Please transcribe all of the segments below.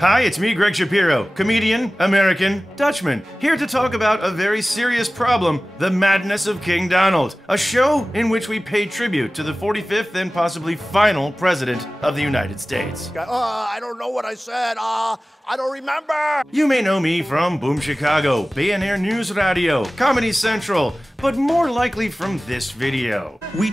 Hi, it's me, Greg Shapiro, comedian, American, Dutchman, here to talk about a very serious problem the madness of King Donald, a show in which we pay tribute to the 45th and possibly final President of the United States. Uh, I don't know what I said. Uh, I don't remember. You may know me from Boom Chicago, BNR News Radio, Comedy Central, but more likely from this video. We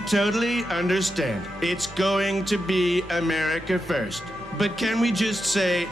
totally understand. It's going to be America first. But can we just say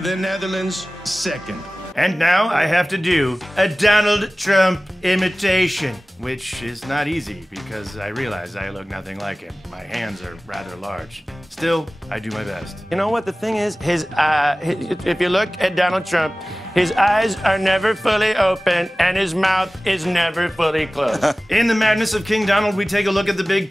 the Netherlands second? And now I have to do a Donald Trump imitation, which is not easy because I realize I look nothing like him. My hands are rather large. Still, I do my best. You know what the thing is? His, uh, his, if you look at Donald Trump, his eyes are never fully open and his mouth is never fully closed. In the madness of King Donald, we take a look at the big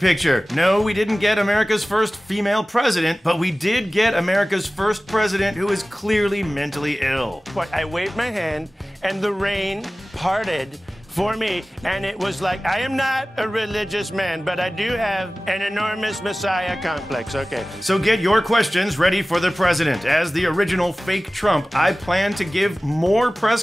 picture. No, we didn't get America's first female president, but we did get America's first president who is clearly mentally ill. But I waved my hand and the rain parted for me. And it was like, I am not a religious man, but I do have an enormous Messiah complex. Okay. So get your questions ready for the president. As the original fake Trump, I plan to give more press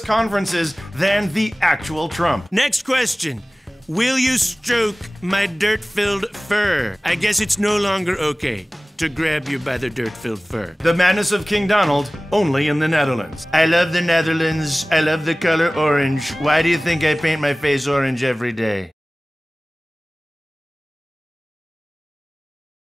conferences than the actual Trump. Next question. Will you stroke my dirt filled fur? I guess it's no longer okay to grab you by the dirt filled fur. The Madness of King Donald, only in the Netherlands. I love the Netherlands. I love the color orange. Why do you think I paint my face orange every day?